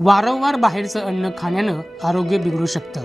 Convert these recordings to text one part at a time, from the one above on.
वारंवार बाहेरचं अन्न खाण्यानं आरोग्य बिघडू शकतं.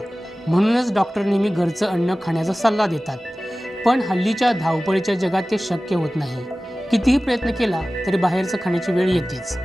म्हणूनच डॉक्टर नेहमी घरचं अन्न खाण्याचा सल्ला देतात. पण हल्लीच्या धावपळीच्या जगात ते शक्य होत नाही. कितीही प्रयत्न केला तरी बाहेरचं खाण्याची वेळ येतेच.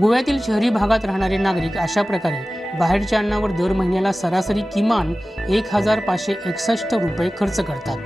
गोव्यातील शहरी भागात राहणारे नागरिक अशा प्रकारे बाहेरच्या अन्नावर दर महिन्याला सरासरी किमान एक हजार पाचशे एकसष्ट रुपये खर्च करतात.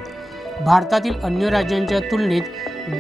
भारतातील अन्य राज्यांच्या तुलनेत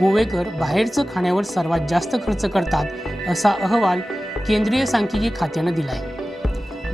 गोवेकर बाहेरचं खाण्यावर सर्वात जास्त खर्च करतात असा अहवाल केंद्रीय सांख्यिकी खात्यानं दिलाय.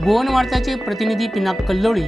गोवन वार्ताचे प्रतिनिधी पिनाक कल्लोळी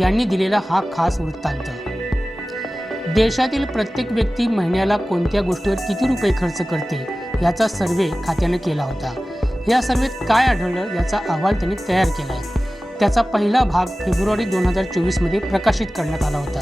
यांनी दिलेला हा खास वृत्तांत. देशातील प्रत्येक व्यक्ती महिन्याला कोणत्या गोष्टीवर किती रुपये खर्च करते याचा सर्वे खात्यानं केला होता. या सर्वेत काय आढळलं याचा अहवाल त्यांनी तयार केला आहे त्याचा पहिला भाग फेब्रुवारी दोन हजार चोवीसमध्ये प्रकाशित करण्यात आला होता.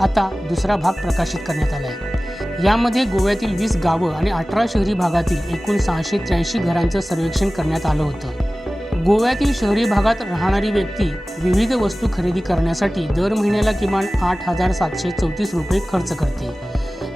आता दुसरा भाग प्रकाशित करण्यात आला आहे यामध्ये गोव्यातील वीस गावं आणि अठरा शहरी भागातील एकूण सहाशे त्र्याऐंशी घरांचं सर्वेक्षण करण्यात आलं होतं. गोव्यातील शहरी भागात राहणारी व्यक्ती विविध वस्तू खरेदी करण्यासाठी दर महिन्याला किमान आठ हजार सातशे चौतीस रुपये खर्च करते.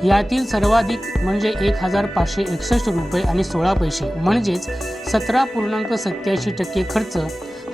यातील सर्वाधिक म्हणजे एक हजार पाचशे एकसष्ट रुपये आणि सोळा पैसे म्हणजेच सतरा पूर्णांक सत्याऐंशी टक्के खर्च.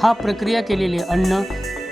हा प्रक्रिया केलेले अन्न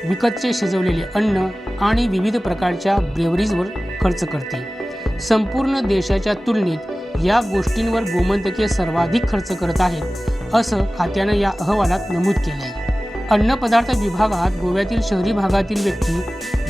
विकतचे शिजवलेले अन्न आणि विविध प्रकारच्या ब्रेवरीजवर खर्च करते. संपूर्ण देशाच्या तुलनेत या गोष्टींवर गोमंतके सर्वाधिक खर्च करत आहेत असं खात्यानं या अहवालात नमूद केलं आहे अन्नपदार्थ विभागात गोव्यातील शहरी भागातील व्यक्ती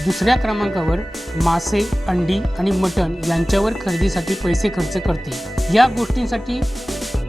दुसऱ्या क्रमांकावर मासे अंडी आणि मटण यांच्यावर खरेदीसाठी पैसे खर्च करते. या गोष्टींसाठी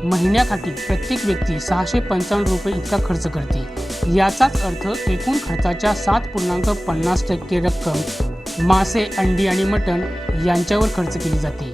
महिन्याकाठी प्रत्येक व्यक्ती सहाशे पंचावन्न रुपये इतका खर्च करते. याचाच अर्थ एकूण खर्चाच्या सात पूर्णांक पन्नास टक्के रक्कम मासे अंडी आणि मटण यांच्यावर खर्च केली जाते.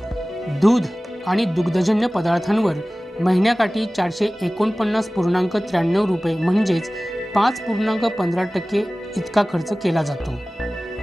दूध आणि दुग्धजन्य पदार्थांवर महिन्याकाठी चारशे एकोणपन्नास पूर्णांक त्र्याण्णव रुपये म्हणजेच पाच पूर्णांक पंधरा टक्के इतका खर्च केला जातो.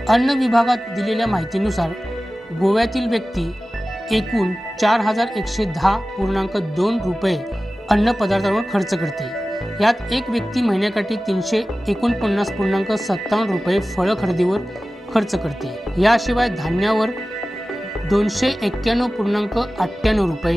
अन्न विभागात दिलेल्या माहितीनुसार गोव्यातील व्यक्ती एकूण चार हजार एकशे दहा पूर्णांक दोन रुपये अन्नपदार्थांवर खर्च करते. यात एक व्यक्ती महिन्याकाठी तीनशे एकोणपन्नास पूर्णांक सत्तावन्न रुपये फळं खरेदीवर खर्च करते. याशिवाय धान्यावर दोनशे एक्क्याण्णव पूर्णांक अठ्ठ्याण्णव रुपये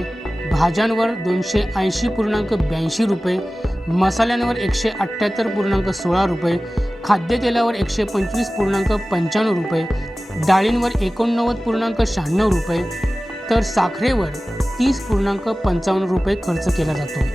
भाज्यांवर दोनशे ऐंशी पूर्णांक ब्याऐंशी रुपये मसाल्यांवर एकशे अठ्ठ्याहत्तर पूर्णांक सोळा रुपये खाद्यतेलावर एकशे पंचवीस पूर्णांक पंच्याण्णव रुपये डाळींवर एकोणनव्वद पूर्णांक शहाण्णव रुपये तर साखरेवर तीस पूर्णांक पंचावन्न रुपये खर्च केला जातो.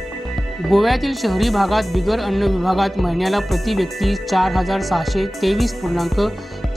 गोव्यातील शहरी भागात बिगर अन्न विभागात महिन्याला प्रति व्यक्ती चार हजार सहाशे तेवीस पूर्णांक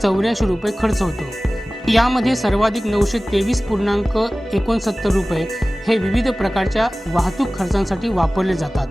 चौऱ्याऐंशी रुपये खर्च होतो. यामध्ये सर्वाधिक नऊशे तेवीस पूर्णांक एकोणसत्तर रुपये हे विविध प्रकारच्या वाहतूक खर्चांसाठी वापरले जातात.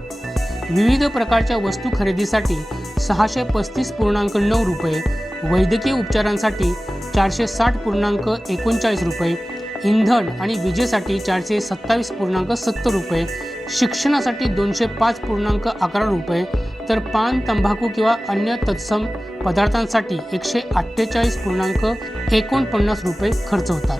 विविध प्रकारच्या वस्तू खरेदीसाठी सहाशे पस्तीस पूर्णांक नऊ रुपये वैद्यकीय उपचारांसाठी चारशे साठ पूर्णांक एकोणचाळीस रुपये इंधन आणि विजेसाठी चारशे सत्तावीस पूर्णांक सत्तर रुपये शिक्षणासाठी दोनशे पाच पूर्णांक अकरा रुपये तर पान तंबाखू किंवा अन्य तत्सम पदार्थांसाठी एकशे अठ्ठेचाळीस पूर्णांक एकोणपन्नास रुपये खर्च होतात.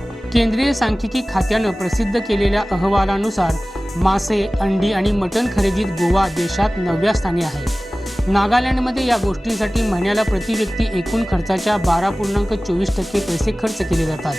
केंद्रीय सांख्यिकी खात्यानं प्रसिद्ध केलेल्या अहवालानुसार मासे अंडी आणि मटण खरेदीत गोवा देशात नवव्या स्थानी आहे. नागालँडमध्ये या गोष्टींसाठी महिन्याला प्रति व्यक्ती एकूण खर्चाच्या बारा पूर्णांक चोवीस टक्के पैसे खर्च केले जातात.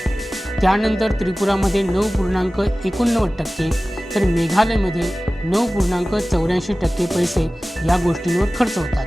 त्यानंतर त्रिपुरामध्ये नऊ पूर्णांक एकोणनव्वद टक्के तर मेघालयमध्ये नऊ पूर्णांक चौऱ्याऐंशी टक्के पैसे या गोष्टींवर खर्च होतात.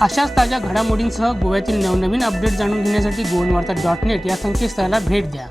अशाच ताज्या घडामोडींसह गोव्यातील नवनवीन अपडेट जाणून घेण्यासाठी गोवनवार्ता डॉट नेट या संकेतस्थळाला भेट द्या.